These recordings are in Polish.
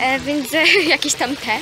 E, więc e, jakieś tam te.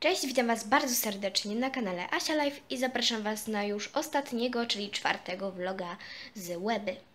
Cześć, witam Was bardzo serdecznie na kanale Asia Live i zapraszam Was na już ostatniego, czyli czwartego vloga z Weby.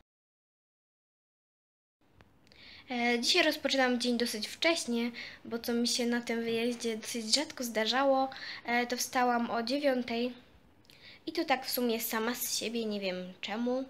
E, Dzisiaj rozpoczynam dzień dosyć wcześnie, bo co mi się na tym wyjeździe dosyć rzadko zdarzało, e, to wstałam o dziewiątej i to tak w sumie sama z siebie, nie wiem czemu.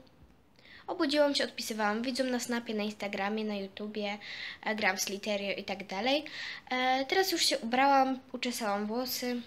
Obudziłam się, odpisywałam widzom na Snapie, na Instagramie, na YouTubie, e, gram z Literio i tak dalej. Teraz już się ubrałam, uczesałam włosy.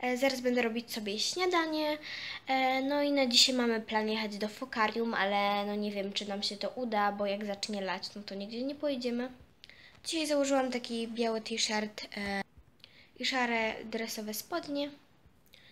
E, Zaraz będę robić sobie śniadanie. E, No i na dzisiaj mamy plan jechać do Fokarium, ale no nie wiem, czy nam się to uda, bo jak zacznie lać, no to nigdzie nie pojedziemy. Dzisiaj założyłam taki biały t-shirt e, i szare dresowe spodnie.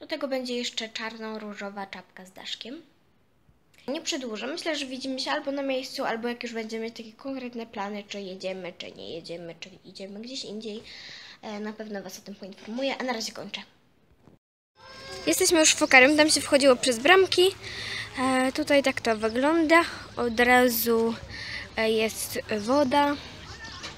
Do tego będzie jeszcze czarno-różowa czapka z daszkiem. Nie przedłużę. Myślę, że widzimy się albo na miejscu, albo jak już będziemy mieć takie konkretne plany, czy jedziemy, czy nie jedziemy, czy idziemy gdzieś indziej. Na pewno Was o tym poinformuję, a na razie kończę. Jesteśmy już w Fokarium, tam się wchodziło przez bramki. E, tutaj tak to wygląda. Od razu e, jest woda.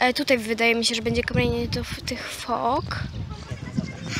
E, tutaj wydaje mi się, że będzie kamienie f- tych fok.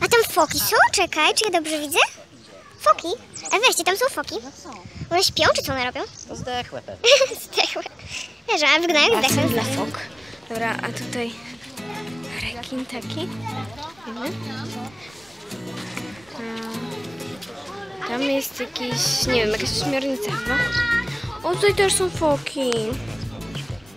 A tam foki są? Czekaj, czy ja dobrze widzę? Foki? A weźcie, tam są foki. One śpią, czy co one robią? Zdechłe pewnie. Zdechłe. Leżą, a wyglądają jak zdechłe. dla fok. Dobra, a tutaj rekin taki. Wiemy? A, Tam jest jakiś, nie wiem, jakaś ośmiornica chyba. O, tutaj też są foki.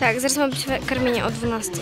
Tak, zaraz ma być karmienie o 12.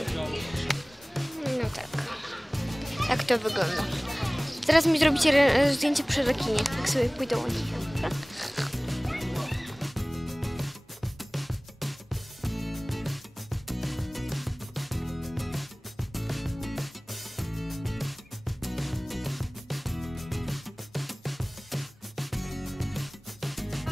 No tak. Tak to wygląda. Zaraz mi zrobicie zdjęcie przy rekinie, jak sobie pójdą oni.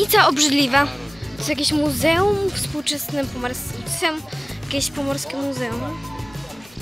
Kamienica obrzydliwa. To jest jakieś muzeum współczesne są jakieś pomorskie muzeum.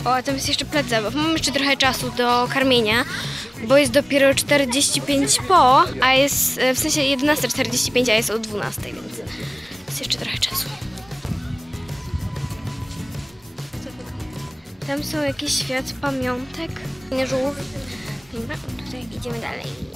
O, a tam jest jeszcze plac zabaw. Mam jeszcze trochę czasu do karmienia, bo jest dopiero 45 po, a jest e, w sensie 11.45, a jest o 12, więc jest jeszcze trochę czasu. Tam są jakieś świat pamiątek. Żółw. Dobra, tutaj idziemy dalej.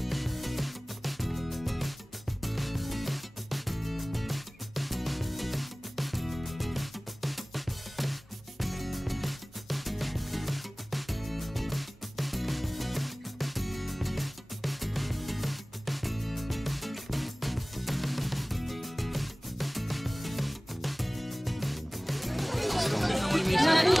Nie ma żadnych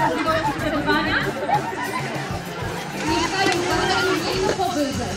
możliwości przebywania. Mieszkają w miejscu powyżej.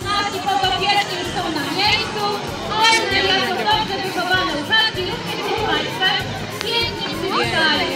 Znaki podopieczni już są na miejscu. One jako dobrze wychowane urzędki również z Państwem pięknie przywitają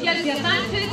uwielbia tańczyć.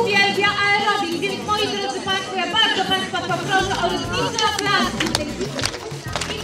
Uwielbia aerobik, więc moi drodzy Państwo, ja bardzo Państwa poproszę o rytmiczne oklaski. I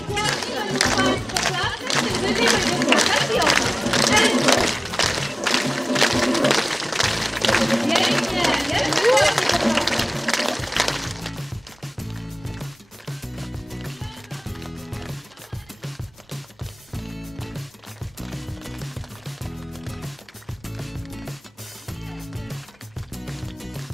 skakać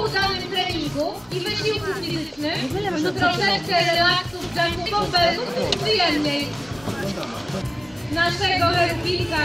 po udanym treningu i wysiłku fizycznym, to troszeczkę relaksu w dżemku bąbelków przyjemniej. Naszego herubika.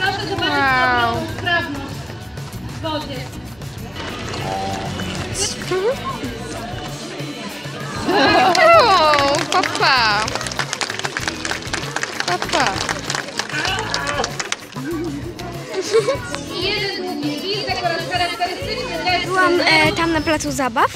Proszę zobaczyć wow. sprawność w wodzie. O, papa. Papa. Jeden. Byłam e, tam na placu zabaw.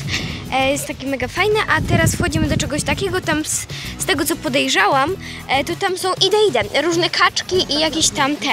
E, jest taki mega fajny, a teraz wchodzimy do czegoś takiego, tam z, z tego co podejrzałam, e, to tam są idę, idę, różne kaczki i jakieś tam te,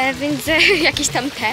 e, więc e, jakieś tam te,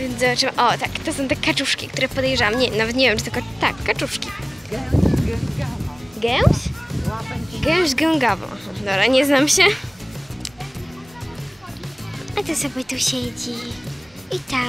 więc zobaczymy, o tak, to są te kaczuszki, które podejrzałam, nie, nawet nie wiem, czy to, ka- tak, kaczuszki. Gęś? Gęś gęgawo, dobra, nie znam się. A ty sobie tu siedzi i ta.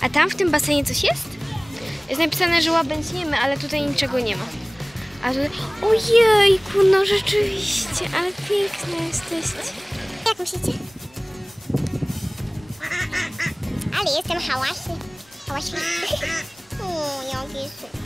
A tam w tym basenie coś jest? Jest napisane, że łabędźniemy, ale tutaj niczego nie ma. A tutaj... Ojejku, no rzeczywiście, ale piękne jesteście. Jak myślicie? Ale jestem hałasy. Hałasy. O, jakie super.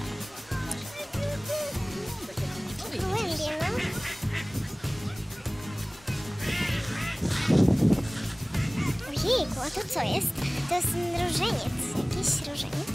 A to co jest? To jest różeniec. Jakiś różeniec?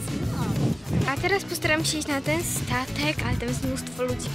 A teraz postaram się iść na ten statek, ale tam jest mnóstwo ludzi.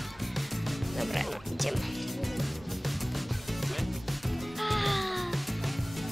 Dobra, idziemy.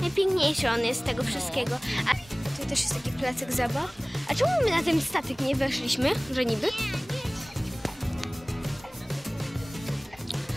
Najpiękniejszy on jest z tego wszystkiego. A tu też jest taki placek zabaw. A czemu my na ten statek nie weszliśmy? Że niby?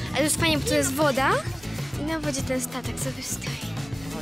Ale to jest fajnie, bo to jest woda i na wodzie ten statek sobie stoi.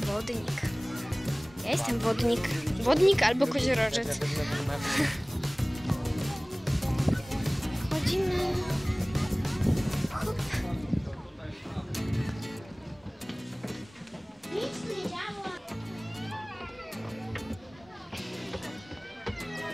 Wodnik. Ja jestem wodnik. Wodnik albo koziorożec. Chodzimy. Hop.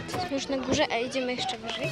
Jesteśmy już na górze, a idziemy jeszcze wyżej.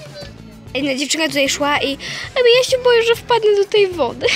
Jedna dziewczynka tutaj szła i ja się boję, że wpadnę do tej wody.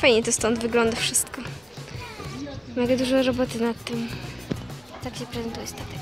Fajnie to stąd wygląda wszystko. Mega dużo roboty nad tym. Tak się prezentuje statek.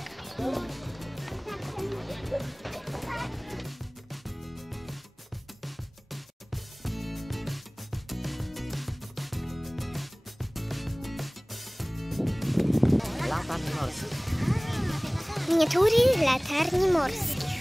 Miniatury latarni morskich.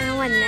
A, ładne.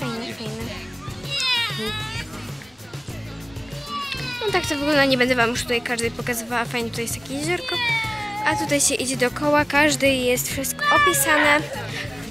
Fajne, fajne. No tak to wygląda, nie będę Wam już tutaj każdej pokazywała. Fajnie, tutaj jest takie jeziorko. A tutaj się idzie dookoła, każdy jest wszystko opisane.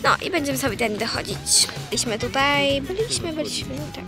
No i będziemy sobie ten dochodzić. Byliśmy tutaj, byliśmy, byliśmy, no tak.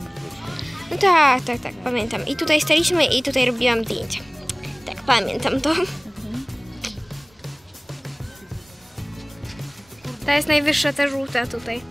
No tak, tak, tak, pamiętam. I tutaj staliśmy i tutaj robiłam zdjęcia. Tak, pamiętam to. Ta jest najwyższa, ta żółta tutaj.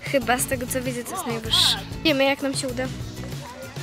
Chyba z tego co widzę, to jest najwyższa. Wiemy jak nam się uda.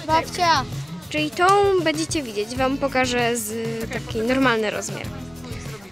Babcia. Czyli tą będziecie widzieć. Wam pokażę z taki normalny rozmiar.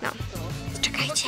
No, czekajcie.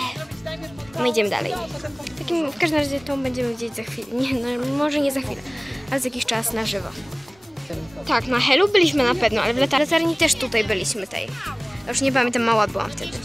My idziemy dalej. W, takim, w każdym razie tą będziemy widzieć za chwilę. Nie, no, może nie za chwilę, ale za jakiś czas na żywo. Tak, na Helu byliśmy na pewno, ale w latarni też tutaj byliśmy tej. Już nie pamiętam, mała byłam wtedy.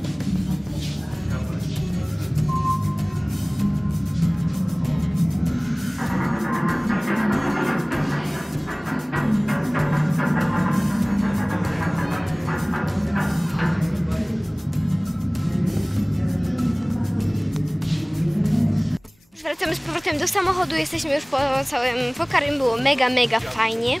Wracamy z powrotem do samochodu, jesteśmy już po całym Fokarym, było mega, mega fajnie.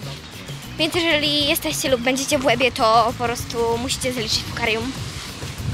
Więc jeżeli jesteście lub będziecie w łebie, to po prostu musicie zaliczyć fokarium.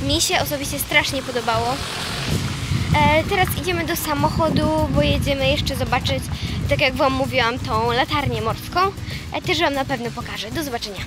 Mi się osobiście strasznie podobało. E, teraz idziemy do samochodu, bo jedziemy jeszcze zobaczyć, tak jak Wam mówiłam, tą latarnię morską. E, też Wam na pewno pokażę. Do zobaczenia.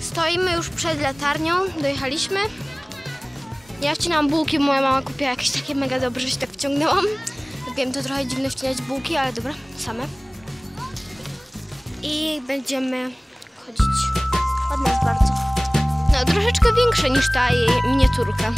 Stoimy już przed latarnią, dojechaliśmy. Ja wcinam bułki, moja mama kupiła jakieś takie mega dobre, że się tak wciągnęłam. Wiem, to trochę dziwne wcinać bułki, ale dobra, same. I będziemy chodzić. Ładna jest bardzo. No, troszeczkę większe niż ta jej miniaturka.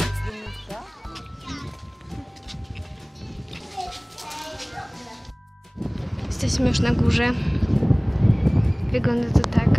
Jesteśmy już na górze. Wygląda to tak.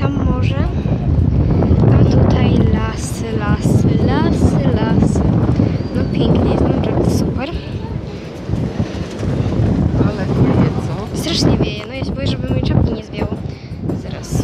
Tam morze. A tutaj lasy, lasy, lasy, lasy. No pięknie jest, naprawdę super. Ale wieje, co? Strasznie wieje, no ja się boję, żeby mi czapki nie zwiało. Zaraz.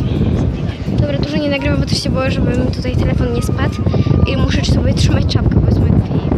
Dobra, dużo nie nagrywam, bo też się boję, żeby mi tutaj telefon nie spadł. I muszę sobie trzymać czapkę, bo jest wieje.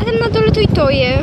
A tam na dole to i to je.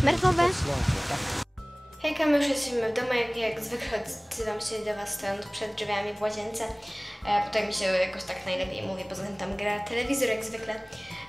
Smerfowe. Hejka, my już jesteśmy w domu, jak, jak zwykle odzywam się do Was stąd przed drzwiami w łazience. E, bo tak mi się jakoś tak najlepiej mówi, poza tym tam gra telewizor jak zwykle.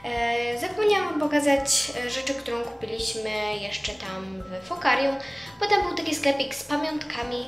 E, zapomniałam pokazać e, rzeczy, którą kupiliśmy jeszcze tam w Fokarium. Potem był taki sklepik z pamiątkami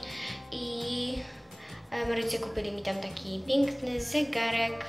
i e, Marycie kupili mi tam taki piękny zegarek.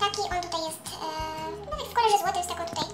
Taki on tutaj jest, e, nawet w kolorze złoty, jest taką tutaj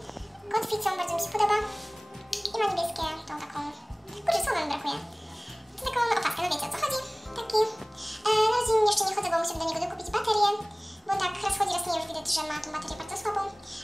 kotwicą, bardzo mi się podoba. I ma niebieskie, tą taką, kurczę, słowa mi brakuje. To taką opaskę, no wiecie o co chodzi. Taki, jeszcze nie chodzę, bo musimy do niego dokupić baterię, bo tak raz chodzi, raz nie, już widać, że ma tą baterię bardzo słabą.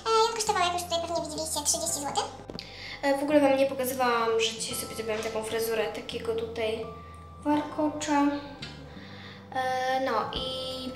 E, i on kosztował, jak już tutaj pewnie widzieliście, 30 zł. E, W ogóle Wam nie pokazywałam, że dzisiaj sobie zrobiłam taką fryzurę, takiego tutaj warkocza. E, No i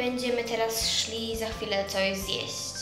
będziemy teraz szli za chwilę coś zjeść.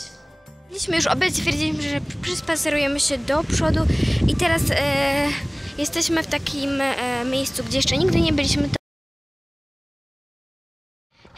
Byliśmy już obiad, stwierdziliśmy, że przyspacerujemy się do przodu i teraz e, jesteśmy w takim e, miejscu, gdzie jeszcze nigdy nie byliśmy.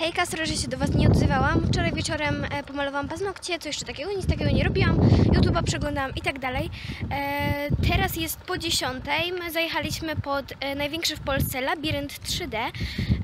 Hejka, sorry, że się do Was nie odzywałam. Wczoraj wieczorem e, pomalowałam paznokcie, co jeszcze takiego, nic takiego nie robiłam. YouTube'a przeglądałam i tak dalej. E, teraz jest po 10. My zajechaliśmy pod e, największy w Polsce labirynt 3D.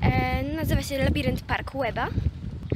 E, nazywa się Labirynt Park Weba.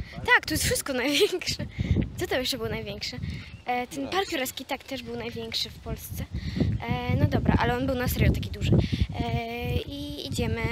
Tak, to jest wszystko największe. Co tam jeszcze było największe? E, ten park jurajski tak też był największy w Polsce. E, no dobra, ale on był na serio taki duży. E, I idziemy,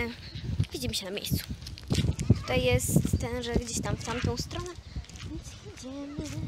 widzimy się na miejscu. Tutaj jest ten, że gdzieś tam w tamtą stronę. Więc idziemy.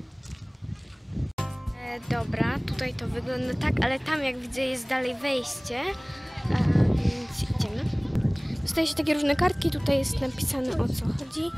E, dobra, tutaj to wygląda tak, ale tam jak widzę jest dalej wejście. E, więc idziemy. Dostaje się takie różne kartki, tutaj jest napisane o co chodzi.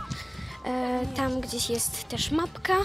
E, tam gdzieś jest też mapka,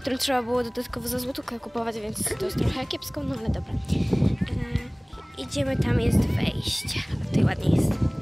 którą trzeba było dodatkowo za złotówkę kupować, więc to jest trochę kiepsko, no ale dobra. E, idziemy, tam jest wejście. Tutaj ładnie jest.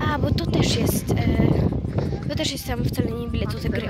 A, bo to też jest. E, to też jest tam wcale nie bilet do tej gry.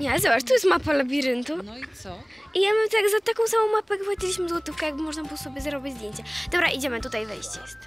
Nie ale zobacz, tu jest mapa labiryntu. No i co? I ja my tak za taką samą mapę płaciliśmy złotówkę, jakby można było sobie zrobić zdjęcie. Dobra, idziemy, tutaj wejście jest.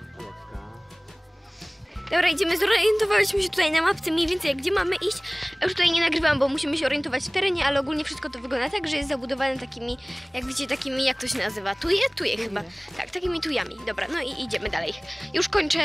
Dobra, idziemy, zorientowaliśmy się tutaj na mapce mniej więcej, gdzie mamy iść. Ja Już tutaj nie nagrywam, bo musimy się orientować w terenie, ale ogólnie wszystko to wygląda tak, że jest zabudowane takimi, jak widzicie, takimi, jak to się nazywa? Tuje? Tuje chyba. Tak, takimi tujami. Dobra, no i idziemy dalej. Już kończę,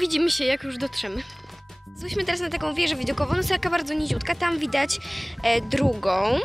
widzimy się, jak już dotrzemy. Złyśmy teraz na taką wieżę widokową, no taka bardzo niziutka, tam widać e, drugą.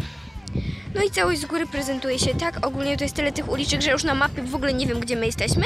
No i całość z góry prezentuje się tak. Ogólnie to jest tyle tych uliczek, że już na mapie w ogóle nie wiem, gdzie my jesteśmy.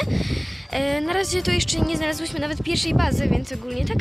E, na razie to jeszcze nie znalazłyśmy nawet pierwszej bazy, więc ogólnie tak.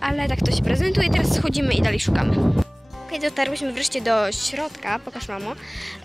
Ale tak to się prezentuje. Teraz schodzimy i dalej szukamy. Okej, dotarłyśmy wreszcie do środka. Pokaż mamo.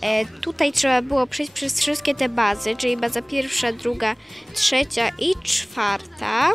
E, tutaj trzeba było przejść przez wszystkie te bazy, czyli baza pierwsza, druga, trzecia i czwarta.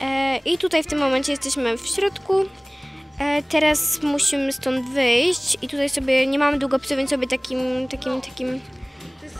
E, I tutaj w tym momencie jesteśmy w środku. E, teraz musimy stąd wyjść i tutaj sobie nie mamy długopisu, więc sobie takim, takim, takim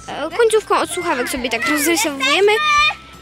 e, końcówką od słuchawek sobie tak rozrysowujemy.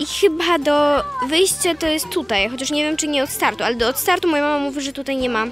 I chyba do wyjścia to jest tutaj, chociaż nie wiem czy nie od startu, ale do od startu moja mama mówi, że tutaj nie ma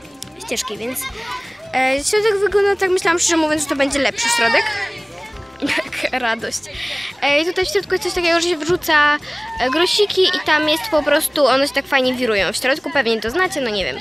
ścieżki, więc e, środek wygląda tak, myślałam szczerze mówiąc, że to będzie lepszy środek. Radość. E, I tutaj w środku jest coś takiego, że się wrzuca e, grosiki i tam jest po prostu, one się tak fajnie wirują w środku, pewnie to znacie, no nie wiem.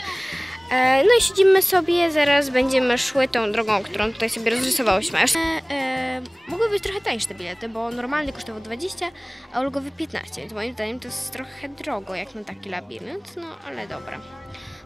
E, No i siedzimy sobie, zaraz będziemy szły tą drogą, którą tutaj sobie rozrysowałyśmy. E, e, mogły być trochę tańsze te bilety, bo normalny kosztował 20, a ulgowy 15, więc moim zdaniem to jest trochę drogo jak na taki labirynt, no ale dobra.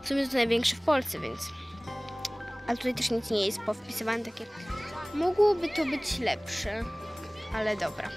W sumie to największy w Polsce, więc... Ale tutaj też nic nie jest powpisywane takie... Mogłoby to być lepsze, ale dobra.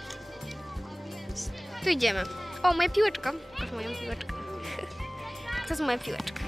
Tu idziemy. O, moja piłeczka. Pokaż moją piłeczkę. To jest moja piłeczka.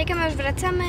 Hejka, już wracamy.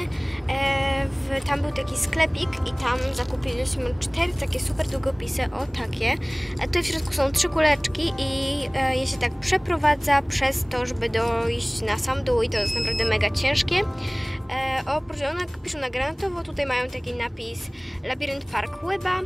E, w, tam był taki sklepik i tam zakupiliśmy cztery takie super długopisy, o takie. Tutaj w środku są trzy kuleczki i e, je się tak przeprowadza przez to, żeby dojść na sam dół i to jest naprawdę mega ciężkie. E, oprócz one piszą na granatowo, tutaj mają taki napis Labirynt Park Łeba.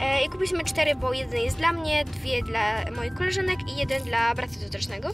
E, I kupiliśmy cztery, bo jeden jest dla mnie, dwie dla moich koleżanek i jeden dla brata siostrycznego.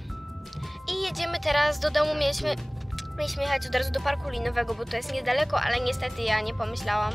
I jedziemy teraz do domu. Mieliśmy, mieliśmy jechać od razu do parku linowego, bo to jest niedaleko, ale niestety ja nie pomyślałam.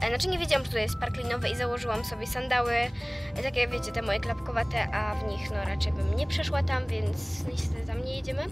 E, Znaczy nie wiedziałam, że tutaj jest park linowy i założyłam sobie sandały, e, takie wiecie, te moje klapkowate, a w nich no raczej bym nie przeszła tam, więc niestety tam nie jedziemy.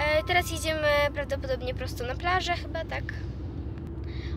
E, Teraz jedziemy prawdopodobnie prosto na plażę, chyba tak.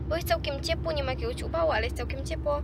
Bo jest całkiem ciepło, nie ma jakiegoś upału, ale jest całkiem ciepło.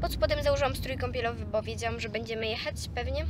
Pod spodem założyłam strój kąpielowy, bo wiedziałam, że będziemy jechać pewnie.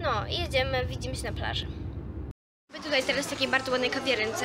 No jedziemy, widzimy się na plaży. Tutaj teraz w takiej bardzo ładnej kawiarence,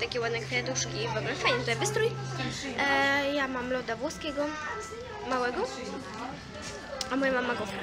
takie ładne kwiatuszki, w ogóle fajny tutaj wystrój. E, ja mam loda włoskiego, małego, a moja mama gofra.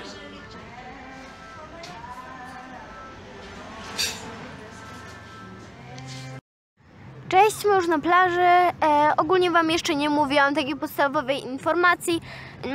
Cześć, już na plaży. E, ogólnie Wam jeszcze nie mówiłam takiej podstawowej informacji.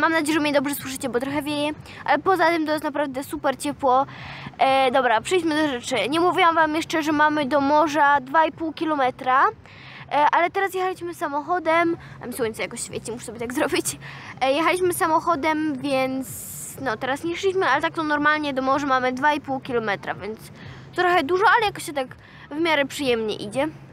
Mam nadzieję, że mnie dobrze słyszycie, bo trochę wieje. Ale poza tym to jest naprawdę super ciepło. E, dobra, przejdźmy do rzeczy. Nie mówiłam Wam jeszcze, że mamy do morza 2,5 km. E, ale teraz jechaliśmy samochodem. Tam słońce jakoś świeci, muszę sobie tak zrobić. E, jechaliśmy samochodem, więc no teraz nie szliśmy, ale tak to normalnie do morza mamy 2,5 km, więc trochę dużo, ale jakoś się tak w miarę przyjemnie idzie.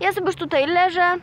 Ja sobie już tutaj leżę.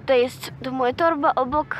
Tutaj jest to moja torba obok.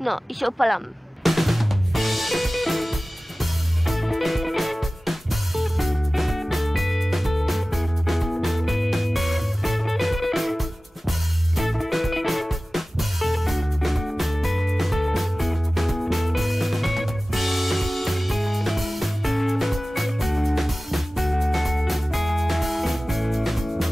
No i się opalamy.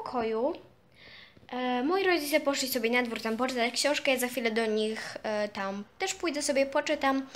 Pokoju. E, moi rodzice poszli sobie na dwór tam poczytać książkę. Ja za chwilę do nich e, tam też pójdę sobie, poczytam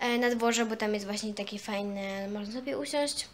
e, na dworze, bo tam jest właśnie takie fajne, można sobie usiąść.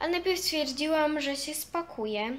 Ale najpierw stwierdziłam, że się spakuję.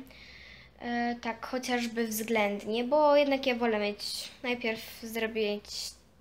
E, tak chociażby względnie, bo jednak ja wolę mieć najpierw zrobić,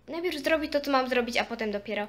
najpierw zrobić to, co mam zrobić, a potem dopiero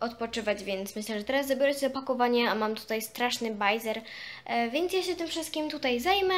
odpoczywać, więc myślę, że teraz zabiorę się do pakowania, a mam tutaj straszny bajzer, e, więc ja się tym wszystkim tutaj zajmę.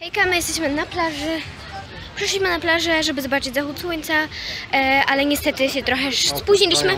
Hejka, my jesteśmy na plaży. Przyszliśmy na plażę, żeby zobaczyć zachód słońca, e, ale niestety się trochę sz- spóźniliśmy.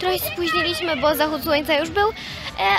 Trochę się spóźniliśmy, bo zachód słońca już był, e,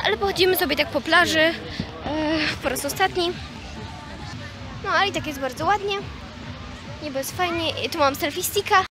ale pochodzimy sobie tak po plaży e, po raz ostatni. No, ale i tak jest bardzo ładnie. Niby jest fajnie. I tu mam selfie sticka.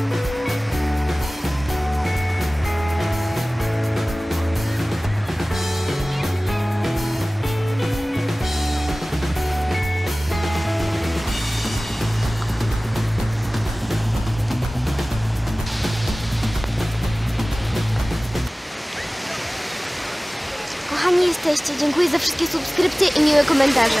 Dziękuję za wszystkie subskrypcje i miłe komentarze.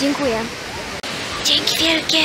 Dziękuję. Dzięki wielkie.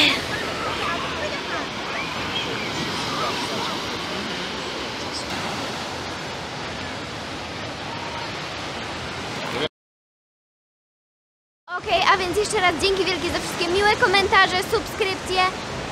Okej, a więc jeszcze raz dzięki wielkie za wszystkie miłe komentarze, subskrypcje.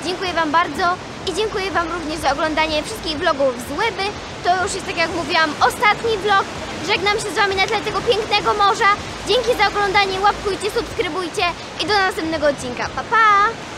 Dziękuję Wam bardzo i dziękuję Wam również za oglądanie wszystkich vlogów z Łeby. To już jest, tak jak mówiłam, ostatni vlog. Żegnam się z Wami na tle tego pięknego morza. Dzięki za oglądanie, łapkujcie, subskrybujcie i do następnego odcinka. Pa, pa!